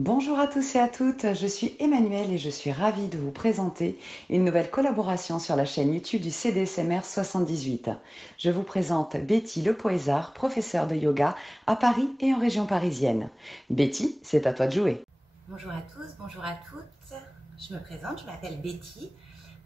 Bonjour à tous et à toutes, je suis Emmanuelle et je suis ravie de vous présenter une nouvelle collaboration sur la chaîne YouTube du CDSMR 78. Je vous présente Betty Le Poésard, professeure de yoga à Paris et en région parisienne. Betty, c'est à toi de jouer. Bonjour à tous, bonjour à toutes. Je me présente, je m'appelle Betty.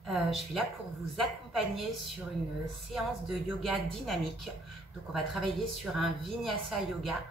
Euh, je suis là pour vous accompagner sur une séance de yoga dynamique. Donc on va travailler sur un vinyasa yoga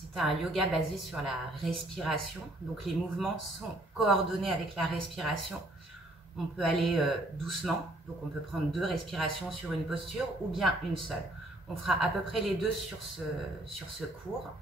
c'est un yoga basé sur la respiration. Donc les mouvements sont coordonnés avec la respiration. On peut aller euh, doucement, donc on peut prendre deux respirations sur une posture ou bien une seule. On fera à peu près les deux sur ce, sur ce cours.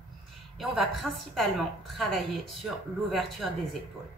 Et on va principalement travailler sur l'ouverture des épaules.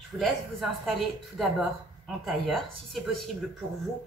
Je vous laisse vous installer tout d'abord en tailleur. Si c'est possible pour vous,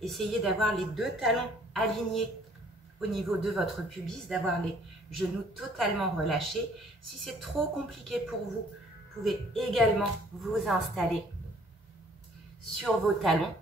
essayez d'avoir les deux talons alignés au niveau de votre pubis, d'avoir les genoux totalement relâchés. Si c'est trop compliqué pour vous, vous pouvez également vous installer sur vos talons.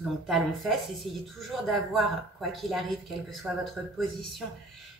Donc talons fesses, essayez toujours d'avoir, quoi qu'il arrive, quelle que soit votre position,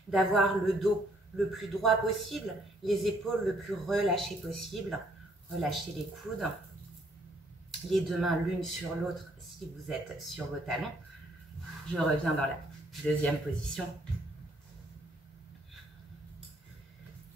d'avoir le dos le plus droit possible, les épaules le plus relâchées possible. Relâchez les coudes les deux mains l'une sur l'autre si vous êtes sur vos talons. Je reviens dans la deuxième position.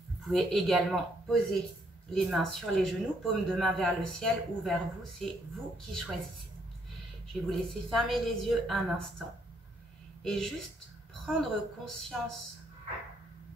Vous pouvez également poser les mains sur les genoux, paume de main vers le ciel ou vers vous, c'est vous qui choisissez. Je vais vous laisser fermer les yeux un instant et juste prendre conscience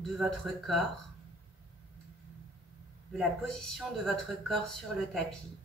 de votre corps, de la position de votre corps sur le tapis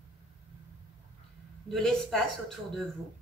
de l'espace autour de vous,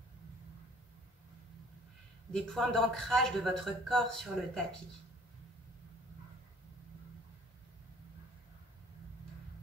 des points d'ancrage de votre corps sur le tapis.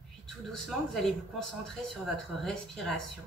Puis tout doucement, vous allez vous concentrer sur votre respiration,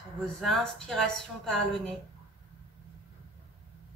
sur vos inspirations par le nez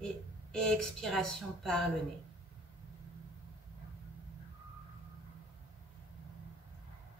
et expirations par le nez.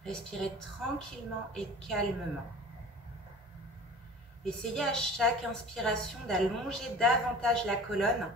Respirez tranquillement et calmement. Essayez à chaque inspiration d'allonger davantage la colonne,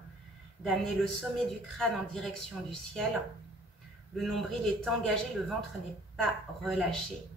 d'amener le sommet du crâne en direction du ciel. Le nombril est engagé, le ventre n'est pas relâché.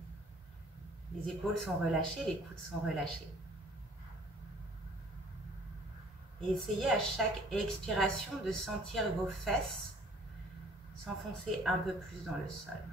Les épaules sont relâchées, les coudes sont relâchés. Et essayez à chaque expiration de sentir vos fesses s'enfoncer un peu plus dans le sol.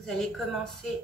vous allez commencer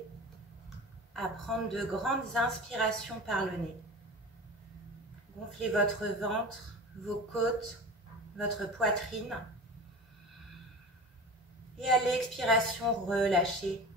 à prendre de grandes inspirations par le nez. Gonflez votre ventre, vos côtes, votre poitrine. Et à l'expiration, relâchez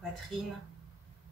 poitrine,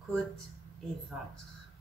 côte et ventre.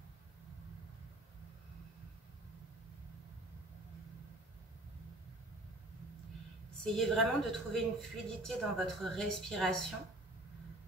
Essayez vraiment de trouver une fluidité dans votre respiration.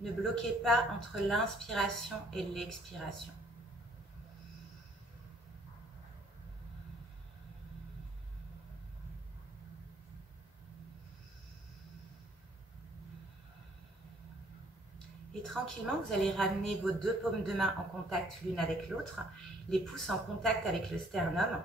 Ne bloquez pas entre l'inspiration et l'expiration. Et tranquillement, vous allez ramener vos deux paumes de main en contact l'une avec l'autre, les pouces en contact avec le sternum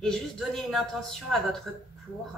et juste donner une intention à votre cours,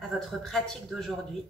à votre pratique d'aujourd'hui.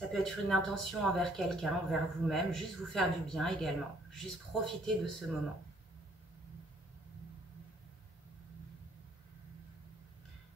Ça peut être une intention envers quelqu'un, envers vous-même, juste vous faire du bien également, juste profiter de ce moment.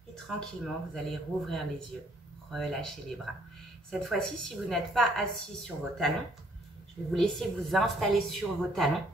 Et tranquillement, vous allez rouvrir les yeux, relâcher les bras. Cette fois-ci, si vous n'êtes pas assis sur vos talons, je vais vous laisser vous installer sur vos talons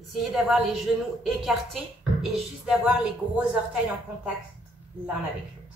Essayez d'avoir les genoux écartés et juste d'avoir les gros orteils en contact l'un avec l'autre.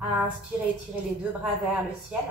Inspirez, étirez les deux bras vers le ciel.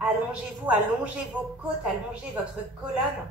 Allongez-vous, allongez vos côtes, allongez votre colonne.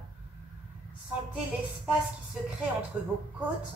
Sentez l'espace qui se crée entre vos côtes.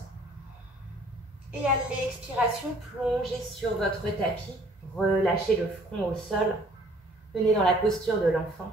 Et à l'expiration, plongez sur votre tapis. Relâchez le front au sol. Venez dans la posture de l'enfant.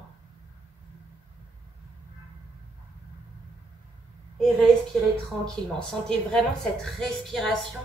Et respirez tranquillement. Sentez vraiment cette respiration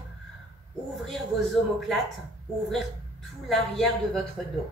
ouvrir vos omoplates, ouvrir tout l'arrière de votre dos.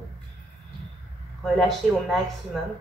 Relâchez au maximum.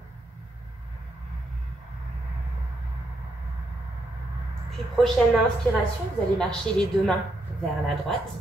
Puis prochaine inspiration, vous allez marcher les deux mains vers la droite,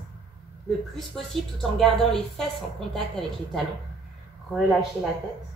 le plus possible tout en gardant les fesses en contact avec les talons. Relâchez la tête.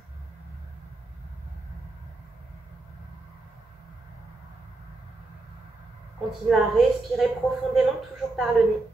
Continuez à respirer profondément, toujours par le nez.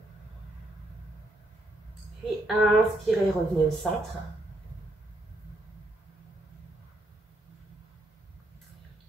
Puis inspirez, revenez au centre.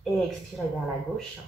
Et expirez vers la gauche.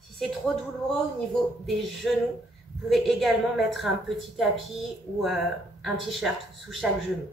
Si c'est trop douloureux au niveau des genoux, vous pouvez également mettre un petit tapis ou euh, un t-shirt sous chaque genou.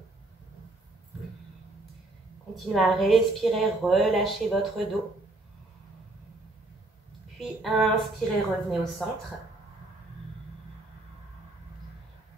Continuez à respirer, relâchez votre dos. Puis inspirez, revenez au centre.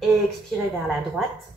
Et expirez vers la droite.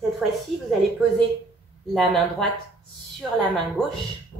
Cette fois-ci, vous allez poser la main droite sur la main gauche,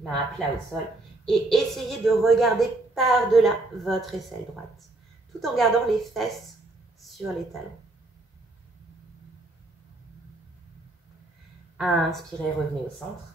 main à plat au sol, et essayez de regarder par-delà votre aisselle droite, tout en gardant les fesses sur les talons. Inspirez, revenez au centre.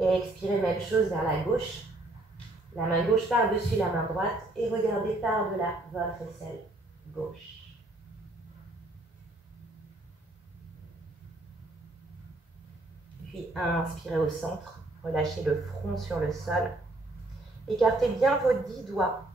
Et expirez, même chose vers la gauche. La main gauche par-dessus la main droite et regardez par-delà votre aisselle gauche. Puis inspirez au centre, relâchez le front sur le sol. Écartez bien vos dix doigts.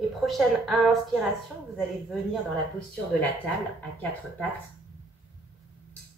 Et prochaine inspiration, vous allez venir dans la posture de la table à quatre pattes.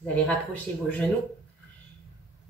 Vous allez rapprocher vos genoux.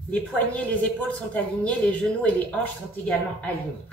Les poignets et les épaules sont alignés, les genoux et les hanches sont également alignés.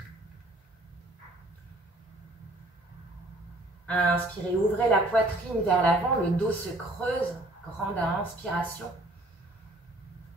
Inspirez, ouvrez la poitrine vers l'avant, le dos se creuse, grande inspiration.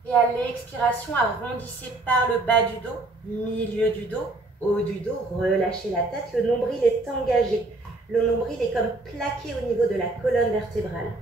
Et à l'expiration, arrondissez par le bas du dos, milieu du dos, haut du dos, relâchez la tête, le nombril est engagé. Le nombril est comme plaqué au niveau de la colonne vertébrale.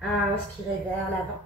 Inspirez vers l'avant.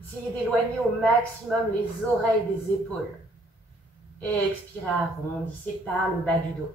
Essayez d'éloigner au maximum les oreilles des épaules. Expirez, arrondissez par le bas du dos.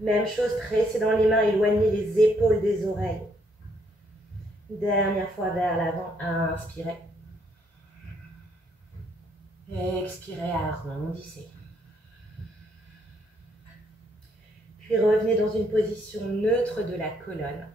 Même chose, tressez dans les mains, éloignez les épaules des oreilles. Dernière fois vers l'avant, inspirez. Expirez, arrondissez. Puis revenez dans une position neutre de la colonne.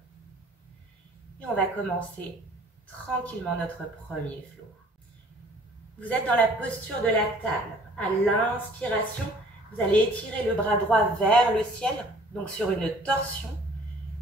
Et on va commencer tranquillement notre premier flot. Vous êtes dans la posture de la table. À l'inspiration, vous allez étirer le bras droit vers le ciel, donc sur une torsion.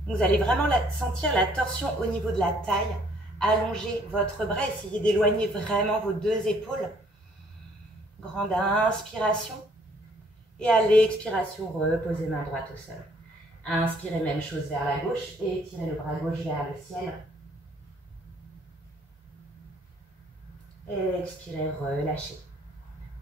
Vous allez vraiment sentir la torsion au niveau de la taille. Allongez votre bras, essayez d'éloigner vraiment vos deux épaules. Grande inspiration. Et à l'expiration, reposez main droite au sol. Inspirez même chose vers la gauche et étirez le bras gauche vers le ciel. Expirez, relâchez.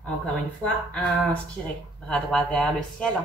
Encore une fois, inspirez, bras droit vers le ciel.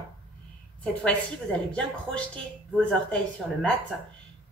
Cette fois-ci, vous allez bien crocheter vos orteils sur le mat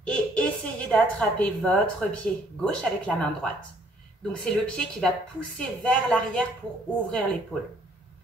et essayer d'attraper votre pied gauche avec la main droite. Donc c'est le pied qui va pousser vers l'arrière pour ouvrir l'épaule.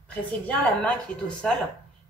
Pressez bien la main qui est au sol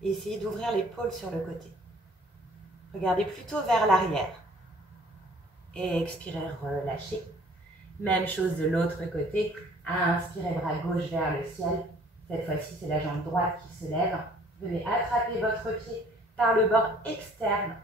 et essayez d'ouvrir l'épaule sur le côté. Regardez plutôt vers l'arrière. Et expirez, relâchez. Même chose de l'autre côté. Inspirez, bras gauche vers le ciel. Cette fois-ci, c'est la jambe droite qui se lève. Venez attraper votre pied par le bord externe.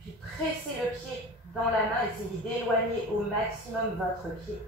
Puis pressez le pied dans la main. Essayez d'éloigner au maximum votre pied.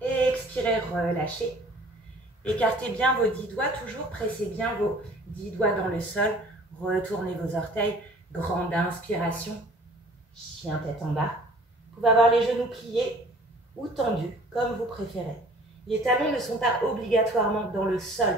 Expirez, relâchez. Écartez bien vos dix doigts, toujours pressez bien vos dix doigts dans le sol. Retournez vos orteils. Grande inspiration. Chien tête en bas. Vous pouvez avoir les genoux pliés ou tendus, comme vous préférez. Les talons ne sont pas obligatoirement dans le sol.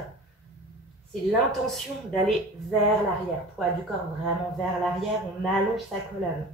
C'est l'intention d'aller vers l'arrière. Poids du corps vraiment vers l'arrière. On allonge sa colonne.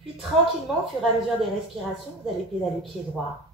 Puis tranquillement, au fur et à mesure des respirations, vous allez pédaler pied droit,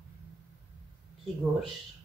pied gauche,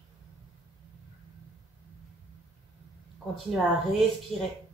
Continuez à respirer.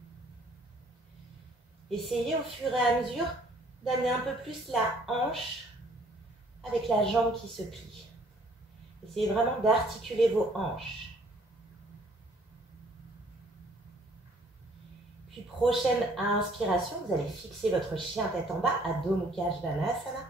Essayez au fur et à mesure d'amener un peu plus la hanche avec la jambe qui se plie. Essayez vraiment d'articuler vos hanches. Puis prochaine inspiration, vous allez fixer votre chien tête en bas, Adho Mukha Svanasana.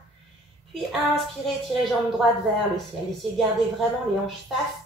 Puis inspirez, tirez jambe droite vers le ciel. Essayez de garder vraiment les hanches face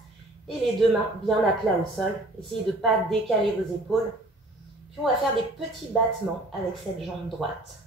et les deux mains bien à plat au sol. Essayez de ne pas décaler vos épaules. Puis on va faire des petits battements avec cette jambe droite.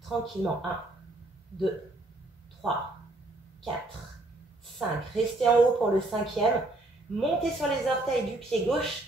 Tranquillement. 1, 2, 3, 4, 5. Restez en haut pour le cinquième. Montez sur les orteils du pied gauche.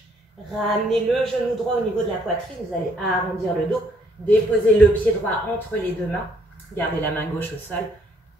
Ramenez le genou droit au niveau de la poitrine. Vous allez arrondir le dos. Déposez le pied droit entre les deux mains. Gardez la main gauche au sol.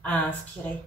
Inspirez.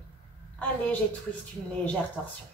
Un léger twist, une légère torsion.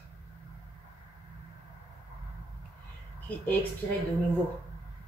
Puis expirez de nouveau.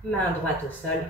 Main droite au sol.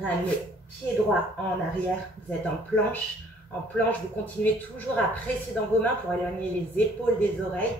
Ramenez pied droit en arrière. Vous êtes en planche. En planche, vous continuez toujours à presser dans vos mains pour éloigner les épaules des oreilles.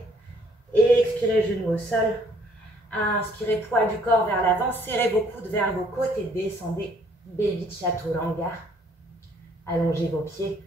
Expirez genoux au sol. Inspirez poids du corps vers l'avant. Serrez vos coudes vers vos côtes et descendez. Baby Chaturanga. Allongez vos pieds.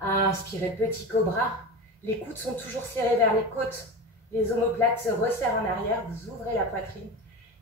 Inspirez petit cobra. Les coudes sont toujours serrés vers les côtes. Les omoplates se resserrent en arrière. Vous ouvrez la poitrine.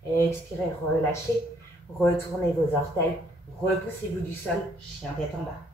Expirez, relâchez. Retournez vos orteils. Repoussez-vous du sol. Chien tête en bas.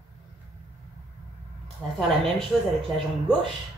On va faire la même chose avec la jambe gauche.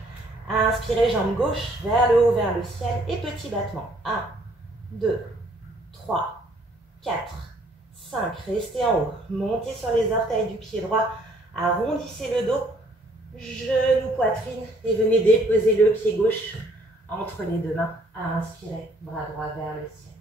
Inspirez, jambe gauche, vers le haut, vers le ciel. Et petit battement. 1, 2, 3, 4, 5. Restez en haut. Montez sur les orteils du pied droit. Arrondissez le dos. Genou, poitrine. Et venez déposer le pied gauche entre les deux mains. Inspirez, bras droit vers le ciel.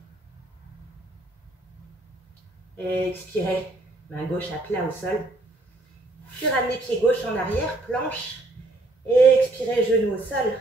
Expirez, main gauche à plat au sol. Puis ramenez pied gauche en arrière, planche. Expirez, genou au sol.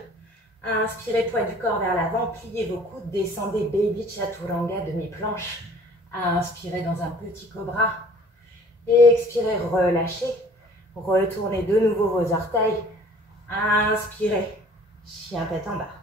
Inspirez, poids du corps vers l'avant, pliez vos coudes, descendez Baby Chaturanga, demi-planche. Inspirez dans un petit cobra. Expirez, relâchez. Retournez de nouveau vos orteils. Inspirez, chien tête en bas.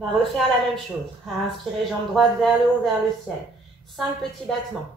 On va refaire la même chose. Inspirez, jambe droite vers le haut, vers le ciel. Cinq petits battements.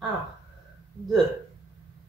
1, 2,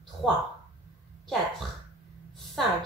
3, 4, 5.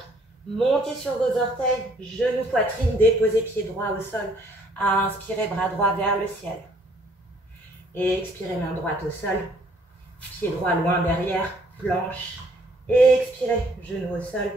Montez sur vos orteils, genoux, poitrine, déposez pied droit au sol. Inspirez, bras droit vers le ciel. Et expirez, main droite au sol. Pied droit loin derrière, planche. Expirez, genou au sol.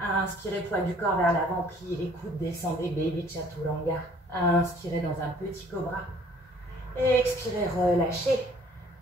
Inspirez, poids du corps vers l'avant, pliez les coudes, descendez, baby chaturanga. Inspirez dans un petit cobra. Expirez, relâchez.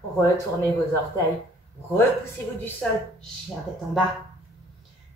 Retournez vos orteils. Repoussez-vous du sol, chien tête en bas.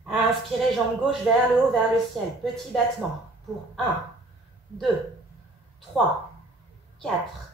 Inspirez, jambe gauche vers le haut, vers le ciel. Petit battement pour 1, 2, 3, 4,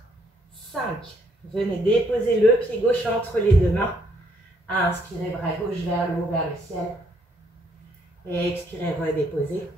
5. Venez déposer le pied gauche entre les deux mains. Inspirez, bras gauche vers le haut, vers le ciel. Et expirez, redéposez.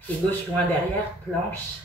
Pied gauche loin derrière, planche.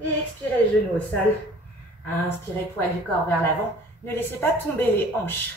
Et expirez, genou au sol. Inspirez, poids du corps vers l'avant. Ne laissez pas tomber les hanches.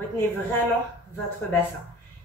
Retenez vraiment votre bassin.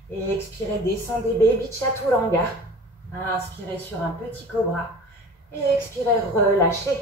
Et expirez, descendez Baby Chaturanga. Inspirez sur un petit cobra. Et expirez, relâchez.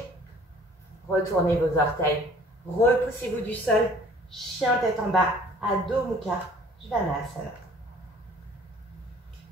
Retournez vos orteils. Repoussez-vous du sol. Chien tête en bas. Adho Mukha Svanasana.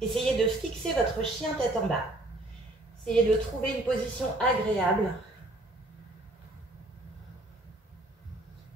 Essayez de fixer votre chien tête en bas. Essayez de trouver une position agréable.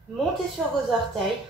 Montez sur vos orteils.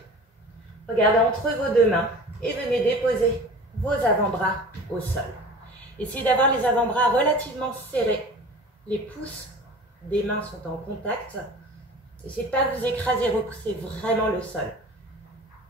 Regardez entre vos deux mains et venez déposer vos avant-bras au sol. Essayez d'avoir les avant-bras relativement serrés. Les pouces des mains sont en contact. Essayez de pas vous écraser, repoussez vraiment le sol.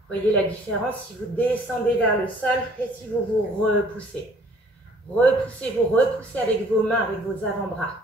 Voyez la différence si vous descendez vers le sol et si vous vous repoussez. Repoussez-vous, repoussez avec vos mains, avec vos avant-bras.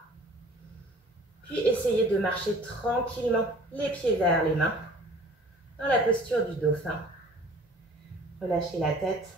Puis essayez de marcher tranquillement, les pieds vers les mains, dans la posture du dauphin. Relâchez la tête.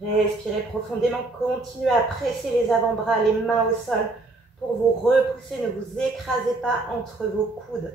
Respirez profondément. Continuez à presser les avant-bras, les mains au sol pour vous repousser. Ne vous écrasez pas entre vos coudes.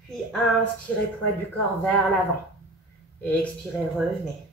Puis inspirez poids du corps vers l'avant. Et expirez, revenez.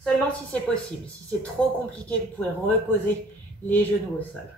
Seulement si c'est possible. Si c'est trop compliqué, vous pouvez reposer les genoux au sol.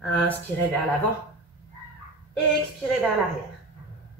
Inspirez vers l'avant. Expirez vers l'arrière.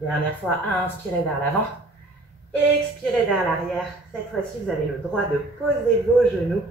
Dernière fois, inspirez vers l'avant. Expirez vers l'arrière. Cette fois-ci, vous avez le droit de poser vos genoux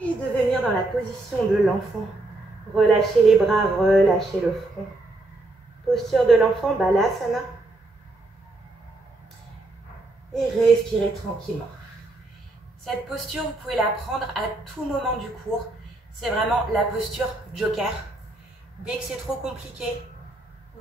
et de venir dans la position de l'enfant. Relâchez les bras, relâchez le front. Posture de l'enfant, balasana. Et respirez tranquillement. Cette posture, vous pouvez la prendre à tout moment du cours. C'est vraiment la posture joker. Dès que c'est trop compliqué,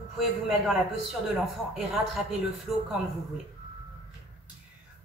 vous pouvez vous mettre dans la posture de l'enfant et rattraper le flow quand vous voulez.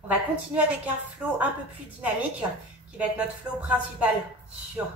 On va continuer avec un flow un peu plus dynamique qui va être notre flow principal sur,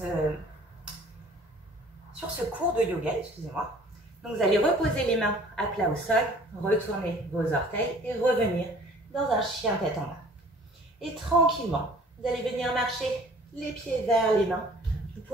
euh, ce cours de yoga, vous allez reposer les mains à plat au sol, retourner vos orteils et revenir dans un chien tête en bas. Et tranquillement, vous allez venir marcher les pieds vers les mains.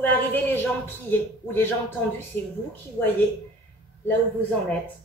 Arriver les jambes pliées ou les jambes tendues, c'est vous qui voyez là où vous en êtes.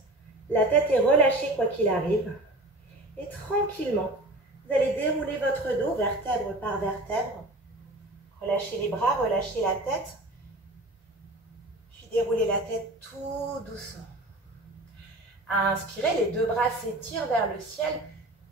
La tête est relâchée quoi qu'il arrive. Et tranquillement, vous allez dérouler votre dos vertèbre par vertèbre. Relâchez les bras, relâchez la tête. Puis déroulez la tête tout doucement. Inspirez, les deux bras s'étirent vers le ciel.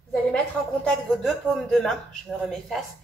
Vous allez mettre en contact vos deux paumes de main. Je me remets face.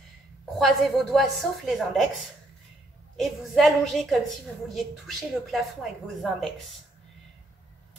Croisez vos doigts sauf les index. Et vous allongez comme si vous vouliez toucher le plafond avec vos index.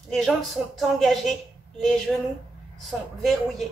Les jambes sont engagées, les genoux sont verrouillés,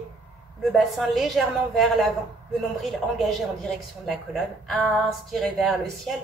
le bassin légèrement vers l'avant, le nombril engagé en direction de la colonne. Inspirez vers le ciel.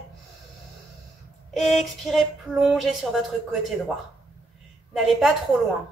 Expirez, plongez sur votre côté droit. N'allez pas trop loin.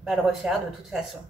On va le refaire de toute façon.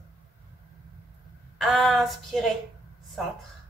Inspirez, centre.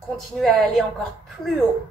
Continuez à aller encore plus haut.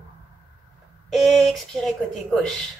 Expirez côté gauche.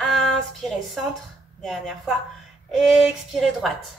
Inspirez, centre. Dernière fois. Expirez droite.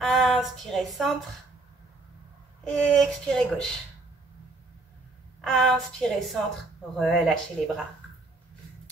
Inspirez centre. Expirez gauche. Inspirez centre. Relâchez les bras.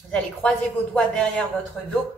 Vous allez croiser vos doigts derrière votre dos.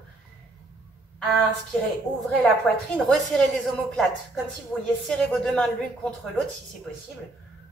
Inspirez, ouvrez la poitrine, resserrez les omoplates, comme si vous vouliez serrer vos deux mains l'une contre l'autre, si c'est possible.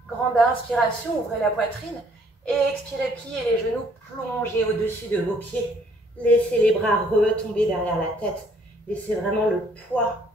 Grande inspiration, ouvrez la poitrine. Et expirez, pliez les genoux, plongez au-dessus de vos pieds. Laissez les bras retomber derrière la tête. Laissez vraiment le poids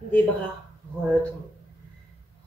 des bras retomber.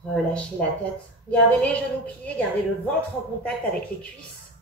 Relâchez la tête. Gardez les genoux pliés, gardez le ventre en contact avec les cuisses.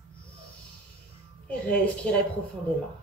Et respirez profondément.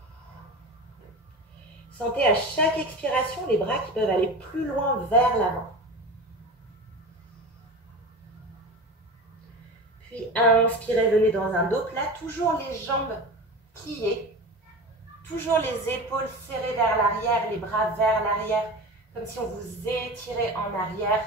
Sentez à chaque expiration les bras qui peuvent aller plus loin vers l'avant. Puis inspirez, venez dans un dos plat, toujours les jambes pliées Toujours les épaules serrées vers l'arrière, les bras vers l'arrière, comme si on vous étirait en arrière.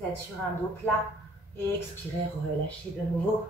Vous êtes sur un dos plat. Et expirez, relâchez de nouveau.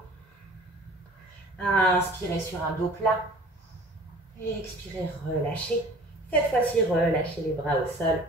Inspirez sur un dos plat. Et expirez, relâchez. Cette fois-ci, relâchez les bras au sol.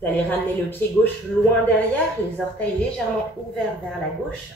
Vous allez ramener le pied gauche loin derrière, les orteils légèrement ouverts vers la gauche.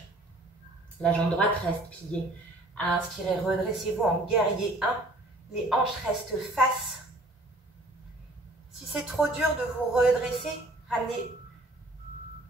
La jambe droite reste pliée. Inspirez, redressez-vous en guerrier 1 les hanches restent face. Si c'est trop dur de vous redresser, ramenez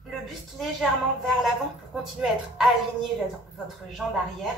le buste légèrement vers l'avant pour continuer à être aligné vers votre jambe arrière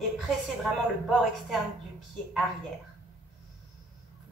et pressez vraiment le bord externe du pied arrière.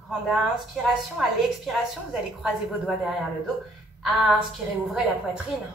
Grande inspiration, à l'expiration, vous allez croiser vos doigts derrière le dos. Inspirez, ouvrez la poitrine.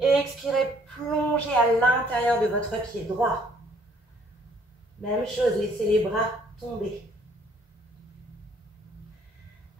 Expirez, plongez à l'intérieur de votre pied droit. Même chose, laissez les bras tomber.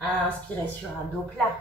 Inspirez sur un dos plat.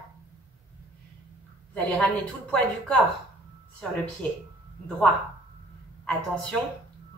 Vous allez ramener tout le poids du corps sur le pied droit. Attention,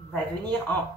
on va venir en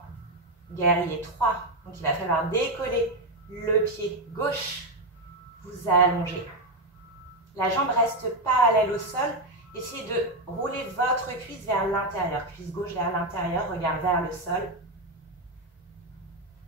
guerrier 3. Donc il va falloir décoller le pied gauche, vous allongez. La jambe reste parallèle au sol. Essayez de rouler votre cuisse vers l'intérieur. Cuisse gauche vers l'intérieur, regard vers le sol.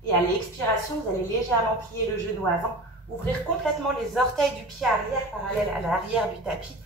Et à l'expiration, vous allez légèrement plier le genou avant, ouvrir complètement les orteils du pied arrière parallèle à l'arrière du tapis.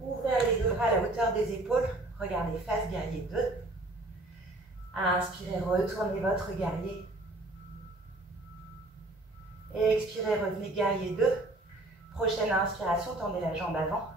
Ouvrir les deux bras à la hauteur des épaules. Regardez face guerrier 2. Inspirez, retournez votre guerrier. expirez, revenez guerrier 2. Prochaine inspiration, tendez la jambe avant.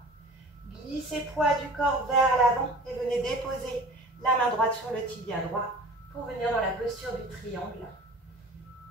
Glissez poids du corps vers l'avant et venez déposer la main droite sur le tibia droit pour venir dans la posture du triangle.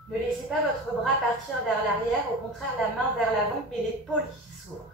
Ne laissez pas votre bras partir vers l'arrière, au contraire la main vers l'avant, mais l'épaule qui s'ouvre.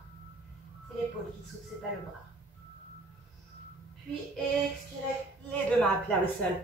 C'est l'épaule qui s'ouvre, c'est pas le bras. Puis expirez, les deux mains à plat au sol,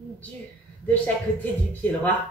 du, de chaque côté du pied droit.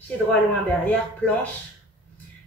Pied droit loin derrière, planche.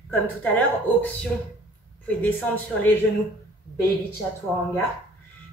Comme tout à l'heure, option, vous pouvez descendre sur les genoux, Baby Chaturanga.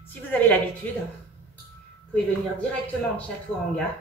Si vous avez l'habitude, vous pouvez venir directement en Chaturanga.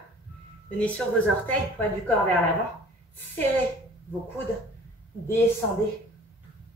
Venez sur vos orteils, poids du corps vers l'avant. Serrez vos coudes. Descendez.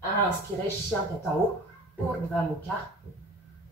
Inspirez, chien tête en haut. Urdhva Mukha.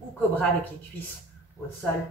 Ou cobra avec les cuisses au sol.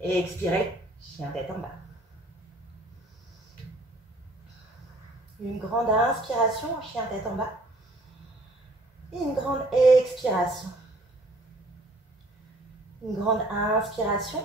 Et expirez, chien tête en bas. Une grande inspiration, chien tête en bas. Une grande expiration. Une grande inspiration.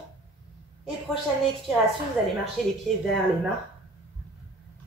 Et prochaine expiration, vous allez marcher les pieds vers les mains.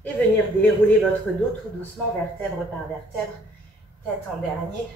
Et venir dérouler votre dos tout doucement, vertèbre par vertèbre, tête en dernier.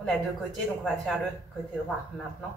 On a deux côtés, donc on va faire le côté droit maintenant.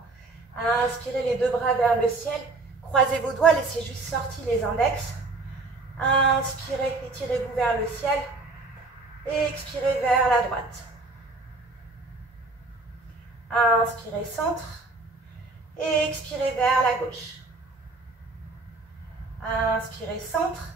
Inspirez les deux bras vers le ciel. Croisez vos doigts, laissez juste sortir les index. Inspirez, étirez-vous vers le ciel. Et expirez vers la droite. Inspirez centre. Expirez vers la gauche. Inspirez centre.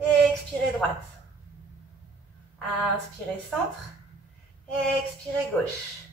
Et expirez droite. Inspirez centre. Et expirez gauche.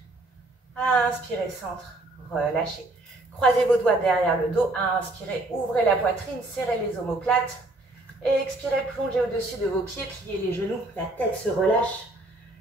Inspirez centre. Relâchez. Croisez vos doigts derrière le dos. Inspirez, ouvrez la poitrine, serrez les omoplates. Et expirez, plongez au-dessus de vos pieds, pliez les genoux. La tête se relâche.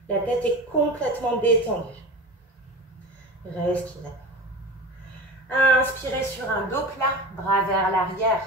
La tête est complètement détendue. Respirez. Inspirez sur un dos plat, bras vers l'arrière,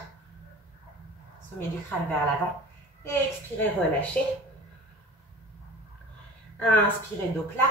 sommet du crâne vers l'avant. Et expirez, relâchez. Inspirez, dos plat.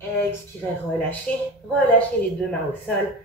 Expirez, relâchez. Relâchez les deux mains au sol.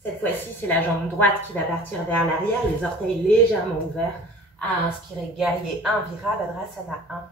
Cette fois-ci, c'est la jambe droite qui va partir vers l'arrière, les orteils légèrement ouverts. Inspirez, guerrier 1, Virabhadrasana 1.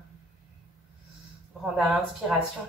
Grande inspiration.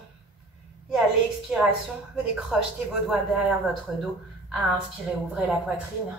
À l'expiration, venez crocheter vos doigts derrière votre dos. Inspirez, ouvrez la poitrine.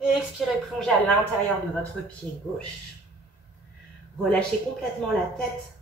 Et expirez, plongez à l'intérieur de votre pied gauche. Relâchez complètement la tête.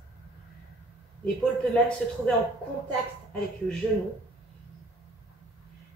L'épaule peut même se trouver en contact avec le genou.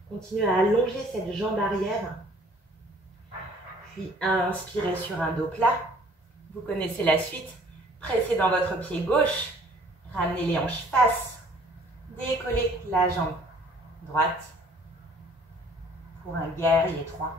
Continuez à allonger cette jambe arrière. Puis inspirez sur un dos plat. Vous connaissez la suite. Pressez dans votre pied gauche. Ramenez les hanches face. Décollez la jambe droite pour un guerrier 3.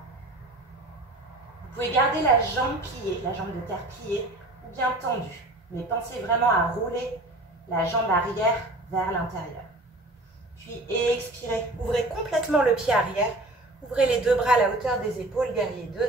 Vous pouvez garder la jambe pliée, la jambe de terre pliée ou bien tendue. Mais pensez vraiment à rouler la jambe arrière vers l'intérieur. Puis expirez. Ouvrez complètement le pied arrière. Ouvrez les deux bras à la hauteur des épaules, guerrier 2.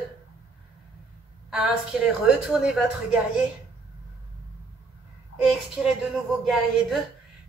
Inspirez, retournez votre guerrier. Expirez de nouveau, guerrier 2.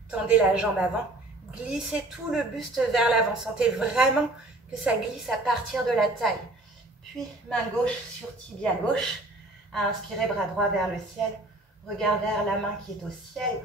Tendez la jambe avant. Glissez tout le buste vers l'avant. Sentez vraiment que ça glisse à partir de la taille. Puis main gauche sur tibia gauche. Inspirez, bras droit vers le ciel. Regard vers la main qui est au ciel.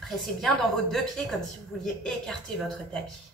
Pressez bien dans vos deux pieds comme si vous vouliez écarter votre tapis.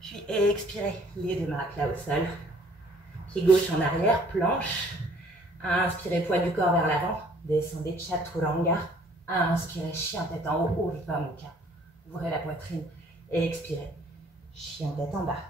Puis expirez, les deux mains à plat au sol. Pied gauche en arrière, planche. Inspirez, poids du corps vers l'avant. Descendez, chaturanga. Inspirez, chien tête en haut, Urdhva Mukha. Ouvrez la poitrine et expirez, chien tête en bas.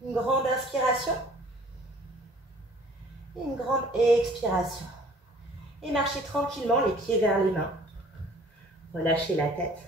Une grande inspiration. Une grande expiration et marchez tranquillement les pieds vers les mains. Relâchez la tête.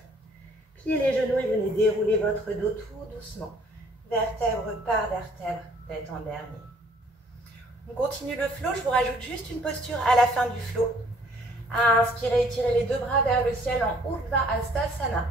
Pliez les genoux et venez dérouler votre dos tout doucement, vertèbre par vertèbre, tête en dernier. On continue le flow, je vous rajoute juste une posture à la fin du flow. Inspirez, étirez les deux bras vers le ciel en Urdhva Astasana.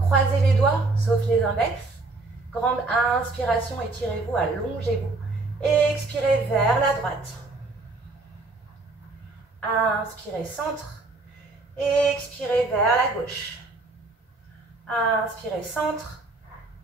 Croisez les doigts, sauf les index. Grande inspiration, étirez-vous, allongez-vous. Expirez vers la droite. Inspirez centre. Expirez vers la gauche. Inspirez centre.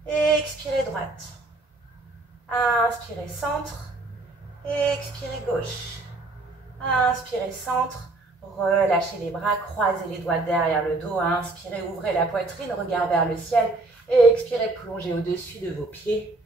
Expirez droite. Inspirez centre. Expirez gauche. Inspirez centre. Relâchez les bras, croisez les doigts derrière le dos. Inspirez, ouvrez la poitrine, regard vers le ciel. Et expirez, plongez au-dessus de vos pieds.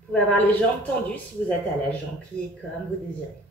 Vous pouvez avoir les jambes tendues si vous êtes à la jambe pliée comme vous désirez.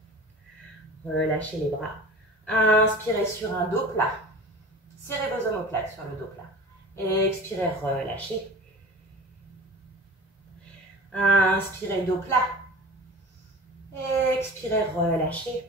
Relâchez les bras. Inspirez sur un dos plat. Serrez vos omoplates sur le dos plat. Expirez, relâchez. Inspirez, dos plat. Expirez, relâchez.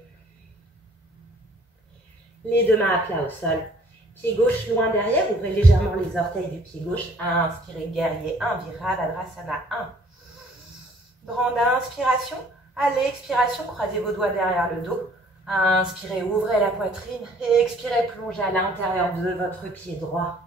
Les deux mains à plat au sol. Pied gauche loin derrière, ouvrez légèrement les orteils du pied gauche. Inspirez, guerrier 1, Virabhadrasana 1. Grande inspiration. À l'expiration, croisez vos doigts derrière le dos. Inspirez, ouvrez la poitrine. Et expirez, plongez à l'intérieur de votre pied droit.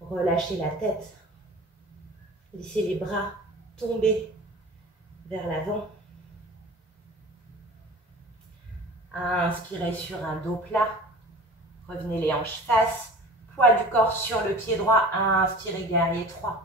Relâchez la tête. Laissez les bras tomber vers l'avant. Inspirez sur un dos plat. Revenez les hanches face. Poids du corps sur le pied droit. Inspirez, guerrier 3.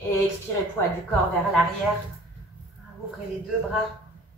Et expirez, poids du corps vers l'arrière. Ouvrez les deux bras.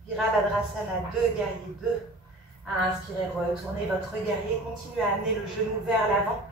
Virabhadrasana 2, guerrier 2. Inspirez, retournez votre guerrier. Continuez à amener le genou vers l'avant.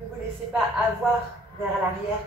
Ne vous laissez pas avoir vers l'arrière.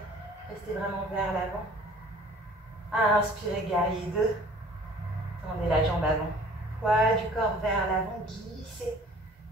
Restez vraiment vers l'avant. Inspirez, guerrier 2. Tendez la jambe avant. Du corps vers l'avant, glissez.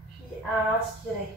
Puis inspirez.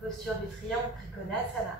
Posture du triangle, Trikonasana.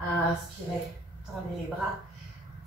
Inspirez, tendez les bras.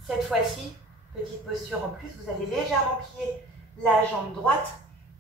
Cette fois-ci, petite posture en plus, vous allez légèrement plier la jambe droite.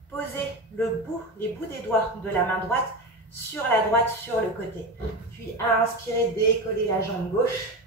Posez le bout, les bouts des doigts de la main droite sur la droite, sur le côté. Puis inspirez, décollez la jambe gauche.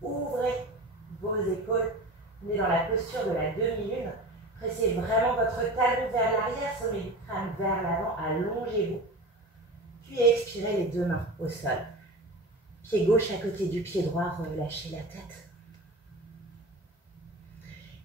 Ouvrez vos épaules. Venez dans la posture de la demi-lune. Pressez vraiment votre talon vers l'arrière, sommet du crâne vers l'avant, allongez-vous. Puis expirez les deux mains au sol. Pied gauche à côté du pied droit, relâchez la tête.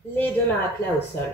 Les deux mains à plat au sol.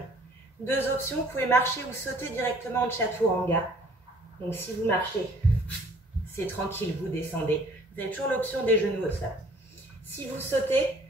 Deux options, vous pouvez marcher ou sauter directement en chaturanga. Donc si vous marchez, c'est tranquille, vous descendez. Vous avez toujours l'option des genoux au sol. Si vous sautez,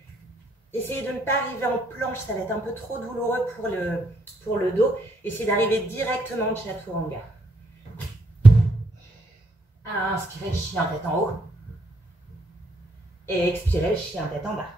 essayez de ne pas arriver en planche, ça va être un peu trop douloureux pour le, pour le dos. Essayez d'arriver directement en chaturanga. Inspirez, chien tête en haut. Et expirez, chien tête en bas.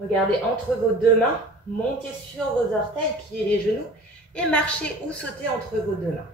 Regardez entre vos deux mains, montez sur vos orteils, pliez les genoux et marchez ou sautez entre vos deux mains.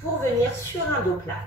Pour venir sur un dos plat.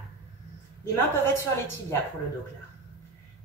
Les mains peuvent être sur les tibias pour le dos plat.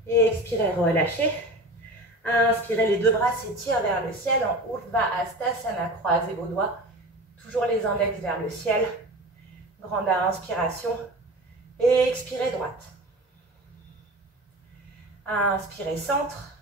Et expirez, relâchez. Inspirez, les deux bras s'étirent vers le ciel en Urdhva Astasana. Croisez vos doigts, toujours les index vers le ciel. Grande inspiration. Et expirez droite. Inspirez centre.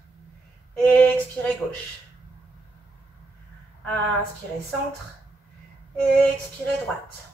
Et expirez gauche. Inspirez centre. Et expirez droite.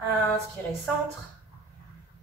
Inspirez centre.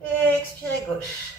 Expirez gauche.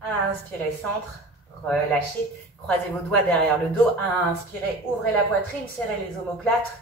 Inspirez centre. Relâchez. Croisez vos doigts derrière le dos. Inspirez. Ouvrez la poitrine. Serrez les omoplates.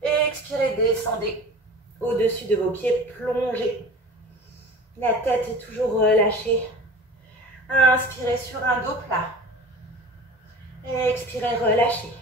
Expirez. Descendez au-dessus de vos pieds. Plongez. La tête est toujours relâchée. Inspirez sur un dos plat. Expirez, relâchez.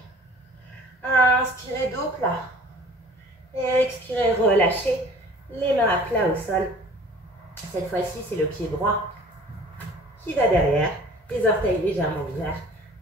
Inspirez, dos plat. Expirez, relâchez. Les mains à plat au sol. Cette fois-ci, c'est le pied droit qui va derrière. Les orteils légèrement ouverts.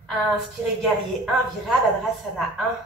Inspirez, guerrier 1, Virabhadrasana 1.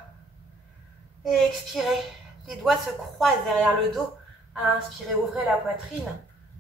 Et expirez. Les doigts se croisent derrière le dos. Inspirez, ouvrez la poitrine.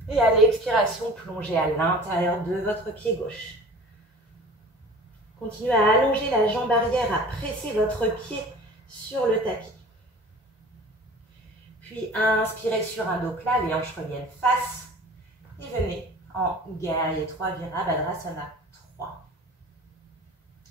Et à l'expiration, plongez à l'intérieur de votre pied gauche. Continuez à allonger la jambe arrière, à presser votre pied sur le tapis. Puis inspirez sur un dos plat, les hanches reviennent face. Et venez en guerrier 3, Virabhadrasana 3.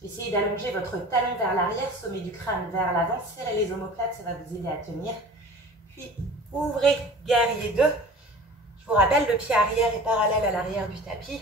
Essayez d'allonger votre talon vers l'arrière, sommet du crâne vers l'avant. Serrez les omoplates, ça va vous aider à tenir. Puis ouvrez guerrier 2. Je vous rappelle, le pied arrière est parallèle à l'arrière du tapis.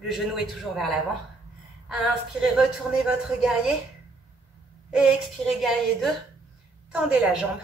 Le genou est toujours vers l'avant. Inspirez, retournez votre guerrier. Et expirez, guerrier 2. Tendez la jambe.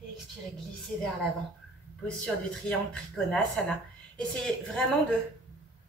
Et expirez, glissez vers l'avant. Posture du triangle Trikonasana. Essayez vraiment de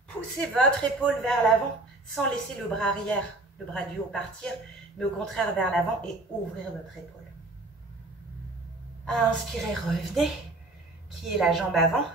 Poussez votre épaule vers l'avant sans laisser le bras arrière, le bras du haut partir, mais au contraire vers l'avant et ouvrir votre épaule. Inspirez, revenez. Pliez la jambe avant.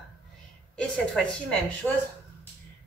Et cette fois-ci, même chose.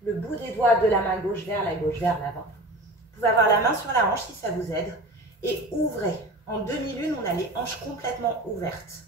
Le bout des doigts de la main gauche vers la gauche, vers l'avant. Vous pouvez avoir la main sur la hanche si ça vous aide. Et ouvrez. En demi-lune, on a les hanches complètement ouvertes.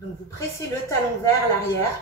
Donc, vous pressez le talon vers l'arrière.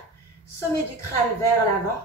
Sommet du crâne vers l'avant.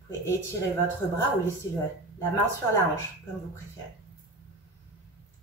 Vous pouvez étirer votre bras ou laisser la main sur la hanche, comme vous préférez.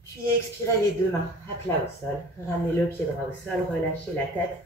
Puis expirez les deux mains à plat au sol. Ramenez le pied droit au sol, relâchez la tête.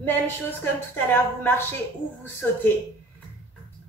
Même chose comme tout à l'heure, vous marchez ou vous sautez.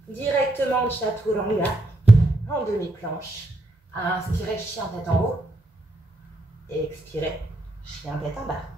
Directement en chaturanga, en demi-planche. Inspirez, chien tête en haut. Expirez, chien tête en bas.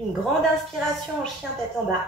Une grande inspiration, chien tête en bas.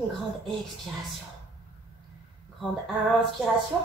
Une grande expiration. Grande inspiration.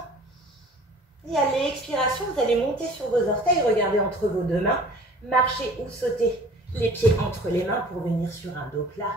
Et à l'expiration, vous allez monter sur vos orteils, regardez entre vos deux mains, marchez ou sautez les pieds entre les mains pour venir sur un dos plat.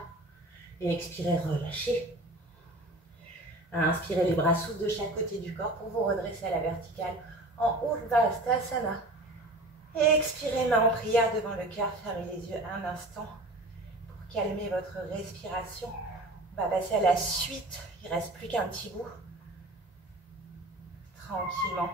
Et expirez, relâchez. Inspirez les bras souples de chaque côté du corps pour vous redresser à la verticale en Urdhvastasana. Et expirez, main en prière devant le cœur, fermez les yeux un instant calmer votre respiration. On va passer à la suite, il ne reste plus qu'un petit bout tranquillement.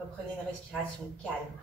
Reprenez une respiration calme.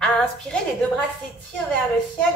À inspirer, les deux bras s'étirent vers le ciel.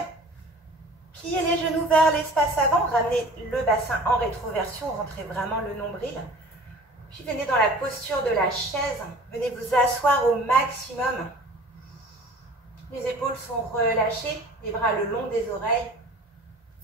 Pliez les genoux vers l'espace avant. Ramenez le bassin en rétroversion. Rentrez vraiment le nombril. Puis venez dans la posture de la chaise. Venez vous asseoir au maximum. Les épaules sont relâchées, les bras le long des oreilles.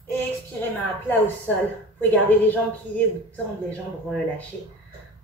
Et expirez, main à plat au sol. Vous pouvez garder les jambes pliées ou tendre les jambes relâchées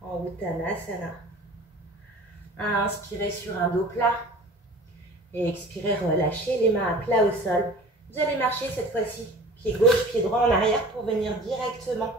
en Uttanasana. Inspirez sur un dos plat. Et expirez, relâchez les mains à plat au sol. Vous allez marcher cette fois-ci, pied gauche, pied droit en arrière pour venir directement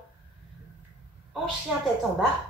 en chien tête en bas.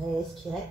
Respirez.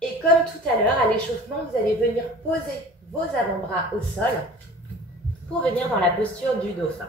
Et comme tout à l'heure, à l'échauffement, vous allez venir poser vos avant-bras au sol pour venir dans la posture du dauphin.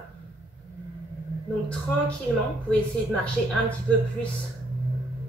Donc tranquillement, vous pouvez essayer de marcher un petit peu plus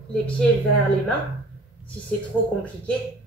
les pieds vers les mains. Si c'est trop compliqué,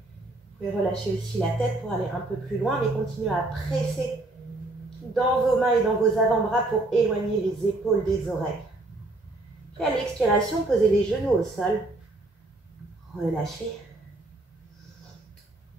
vous pouvez relâcher aussi la tête pour aller un peu plus loin, mais continuez à presser dans vos mains et dans vos avant-bras pour éloigner les épaules des oreilles. Puis à l'expiration, posez les genoux au sol. Relâchez.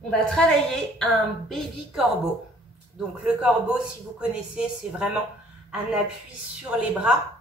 On va travailler un baby corbeau. Donc le corbeau, si vous connaissez, c'est vraiment un appui sur les bras.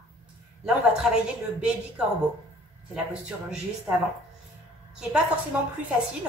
Là, on va travailler le baby corbeau. C'est la posture juste avant, qui n'est pas forcément plus facile,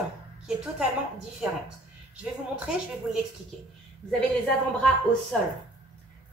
qui est totalement différente. Je vais vous montrer, je vais vous l'expliquer. Vous avez les avant-bras au sol,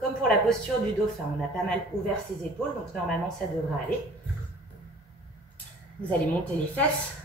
comme pour la posture du dauphin. On a pas mal ouvert ses épaules, donc normalement, ça devrait aller. Vous allez monter les fesses,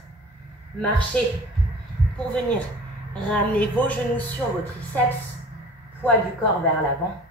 marcher pour venir ramener vos genoux sur vos triceps, poids du corps vers l'avant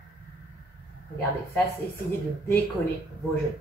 Regardez face, essayez de décoller vos genoux.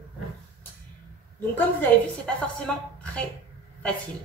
Donc comme vous avez vu, ce n'est pas forcément très facile.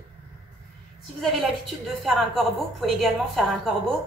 Si vous avez l'habitude de faire un corbeau, vous pouvez également faire un corbeau.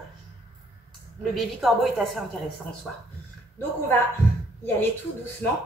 Le baby corbeau est assez intéressant en soi. Donc on va y aller tout doucement.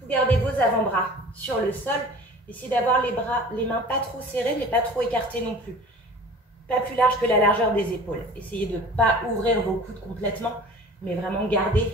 Vous gardez vos avant-bras sur le sol. Essayez d'avoir les bras, les mains pas trop serrées, mais pas trop écartées non plus. Pas plus large que la largeur des épaules. Essayez de ne pas ouvrir vos coudes complètement, mais vraiment garder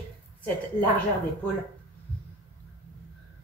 cette largeur d'épaule.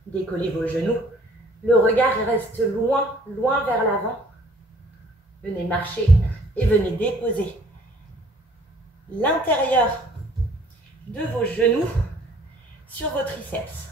Décollez vos genoux. Le regard reste loin, loin vers l'avant. Venez marcher et venez déposer l'intérieur de vos genoux sur vos triceps.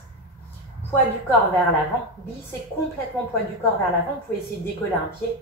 Poids du corps vers l'avant. Glissez complètement poids du corps vers l'avant. Vous pouvez essayer de décoller un pied,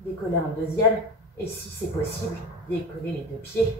décoller un deuxième. Et si c'est possible, décoller les deux pieds.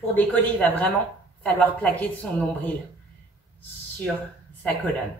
Pour décoller, il va vraiment falloir plaquer son nombril sur sa colonne.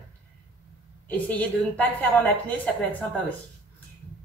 Essayez de ne pas le faire en apnée, ça peut être sympa aussi.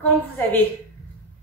Quand vous avez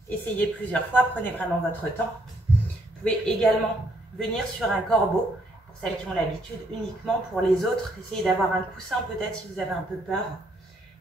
essayé plusieurs fois, prenez vraiment votre temps. Vous pouvez également venir sur un corbeau, pour celles qui ont l'habitude, uniquement pour les autres. Essayez d'avoir un coussin peut-être si vous avez un peu peur.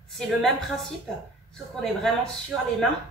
C'est le même principe, sauf qu'on est vraiment sur les mains.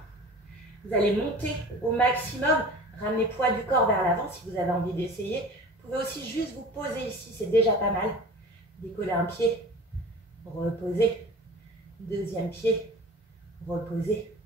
Vous allez monter au maximum, ramener poids du corps vers l'avant si vous avez envie d'essayer pouvez aussi juste vous poser ici, c'est déjà pas mal. Décoller un pied, reposer. Deuxième pied, reposer.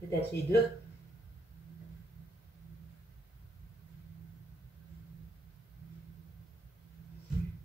Peut-être les deux.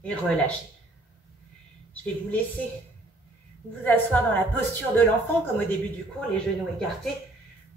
Et relâchez. Je vais vous laisser vous asseoir dans la posture de l'enfant, comme au début du cours, les genoux écartés.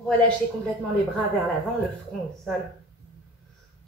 Relâchez complètement les bras vers l'avant, le front au sol.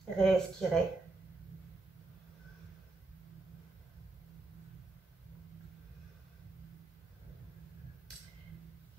Respirez.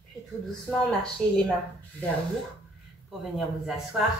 Puis tout doucement, marchez les mains vers vous pour venir vous asseoir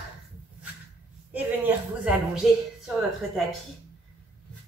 et venir vous allonger sur votre tapis.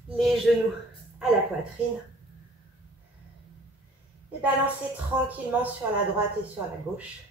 Les genoux à la poitrine. Et balancez tranquillement sur la droite et sur la gauche.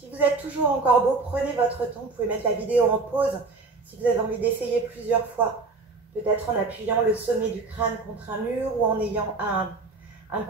Si vous êtes toujours en corbeau, prenez votre temps. Vous pouvez mettre la vidéo en pause si vous avez envie d'essayer plusieurs fois. Peut-être en appuyant le sommet du crâne contre un mur ou en ayant un,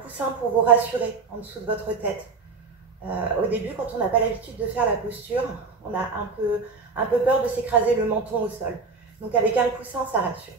coussin pour vous rassurer en dessous de votre tête. Euh, au début, quand on n'a pas l'habitude de faire la posture, on a un peu, un peu peur de s'écraser le menton au sol. Donc avec un coussin, ça rassure.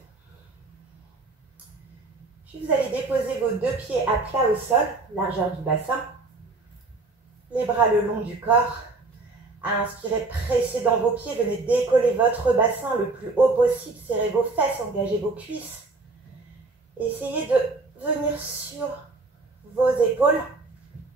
Puis vous allez déposer vos deux pieds à plat au sol, largeur du bassin les bras le long du corps. Inspirez, pressez dans vos pieds, venez décoller votre bassin le plus haut possible, serrez vos fesses, engagez vos cuisses. Essayez de venir sur vos épaules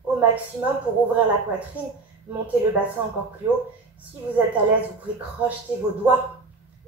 au maximum pour ouvrir la poitrine, monter le bassin encore plus haut. Si vous êtes à l'aise, vous pouvez crocheter vos doigts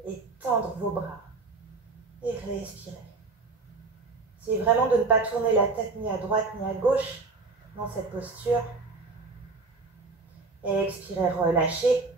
et tendre vos bras. Et respirez. C'est vraiment de ne pas tourner la tête ni à droite ni à gauche dans cette posture. Expirez, relâchez.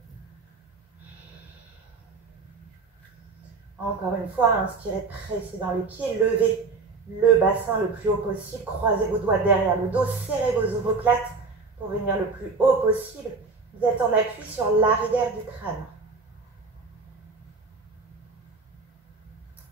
Encore une fois, inspirez, pressez dans les pieds, levez le bassin le plus haut possible, croisez vos doigts derrière le dos, serrez vos omoplates pour venir le plus haut possible. Vous êtes en appui sur l'arrière du crâne.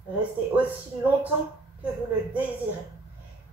Restez aussi longtemps que vous le désirez.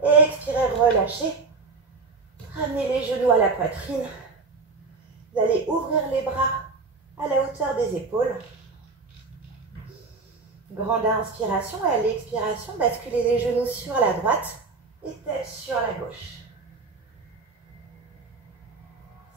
Expirez, relâchez. Ramenez les genoux à la poitrine. Vous allez ouvrir les bras à la hauteur des épaules. Grande inspiration et à l'expiration, basculez les genoux sur la droite et tête sur la gauche.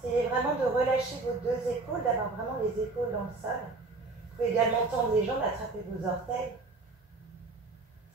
Essayez vraiment de relâcher vos deux épaules, d'avoir vraiment les épaules dans le sol. Vous pouvez également tendre les jambes, attraper vos orteils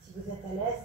si vous êtes à l'aise.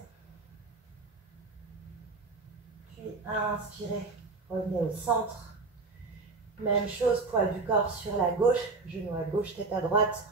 Puis inspirez, revenez au centre. Même chose, poids du corps sur la gauche, genou à gauche, tête à droite.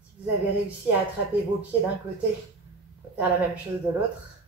Si vous avez réussi à attraper vos pieds d'un côté, faire la même chose de l'autre.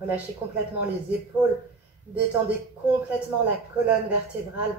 Relâchez complètement les épaules, détendez complètement la colonne vertébrale.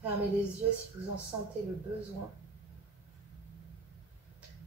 Fermez les yeux si vous en sentez le besoin.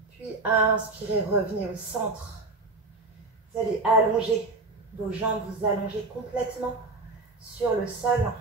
Puis inspirez, revenez au centre. Vous allez allonger vos jambes, vous allongez complètement sur le sol.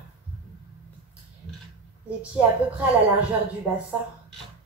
Les pieds à peu près à la largeur du bassin,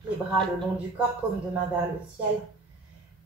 les bras le long du corps, paume de main vers le ciel.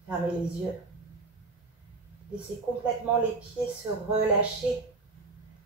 Fermez les yeux. Laissez complètement les pieds se relâcher.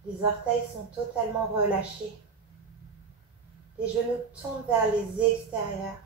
Les orteils sont totalement relâchés. Les genoux tombent vers les extérieurs.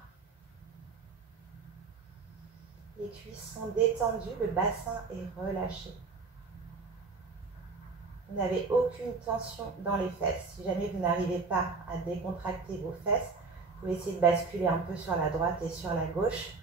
Les cuisses sont détendues, le bassin est relâché. Vous n'avez aucune tension dans les fesses. Si jamais vous n'arrivez pas à décontracter vos fesses, vous pouvez essayer de basculer un peu sur la droite et sur la gauche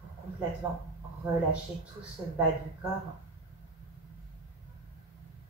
pour complètement relâcher tout ce bas du corps.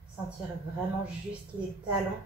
Sentir vraiment juste les talons,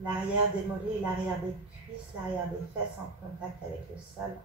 l'arrière des mollets, l'arrière des cuisses, l'arrière des fesses en contact avec le sol.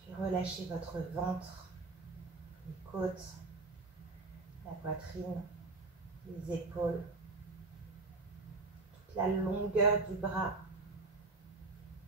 Puis relâchez votre ventre, les côtes, la poitrine, les épaules, toute la longueur du bras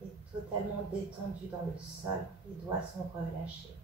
est totalement détendue dans le sol. Les doigts sont relâchés.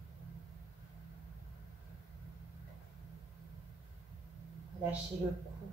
Relâchez le cou.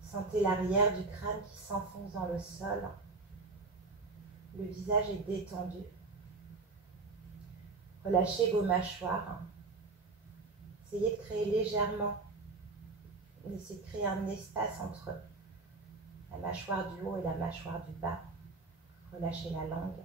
Sentez l'arrière du crâne qui s'enfonce dans le sol. Le visage est détendu. Relâchez vos mâchoires. Essayez de créer légèrement, essayez de créer un espace entre la mâchoire du haut et la mâchoire du bas. Relâchez la langue.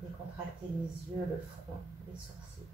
Décontractez les yeux, le front, les sourcils.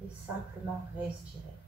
Et simplement respirer.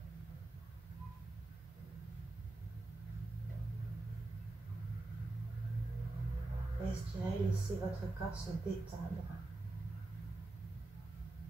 Respirez, laissez votre corps se détendre.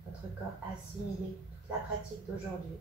Votre corps assimiler toute la pratique d'aujourd'hui.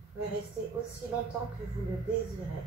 Vous pouvez rester aussi longtemps que vous le désirez.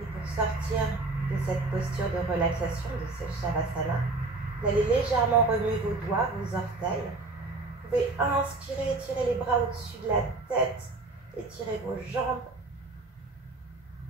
Et pour sortir de cette posture de relaxation, de ce Shavasana, vous allez légèrement remuer vos doigts, vos orteils, pouvez inspirer, étirer les bras au-dessus de la tête, étirer vos jambes.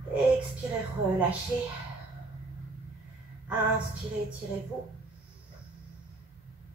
Expirez, relâchez. Inspirez, étirez-vous.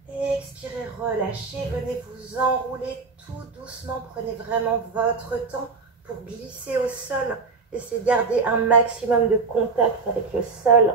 Expirez, relâchez. Venez vous enrouler tout doucement. Prenez vraiment votre temps pour glisser au sol. Essayez de garder un maximum de contact avec le sol.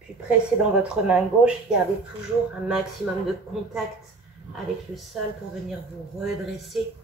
Puis pressez dans votre main gauche. Gardez toujours un maximum de contact avec le sol pour venir vous redresser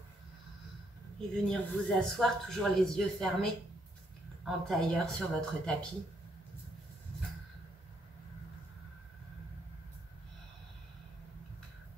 et venir vous asseoir, toujours les yeux fermés, en tailleur sur votre tapis.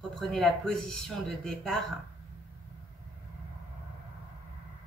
Reprenez la position de départ.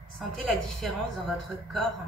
Sentez la différence dans votre corps.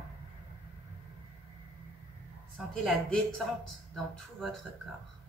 Sentez la détente dans tout votre corps.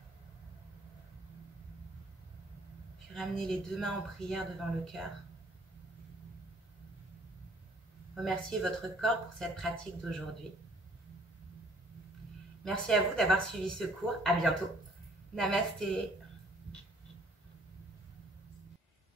Ramenez les deux mains en prière devant le cœur. Remerciez votre corps pour cette pratique d'aujourd'hui. Merci à vous d'avoir suivi ce cours. À bientôt. Namasté.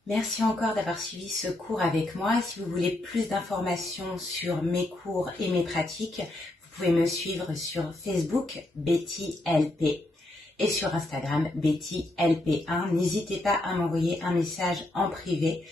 Merci encore d'avoir suivi ce cours avec moi. Si vous voulez plus d'informations sur mes cours et mes pratiques, vous pouvez me suivre sur Facebook Betty LP et sur Instagram Betty LP1. N'hésitez pas à m'envoyer un message en privé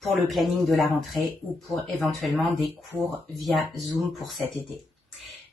pour le planning de la rentrée ou pour éventuellement des cours via Zoom pour cet été.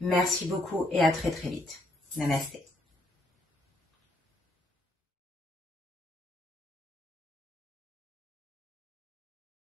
Merci beaucoup et à très très vite. Namaste.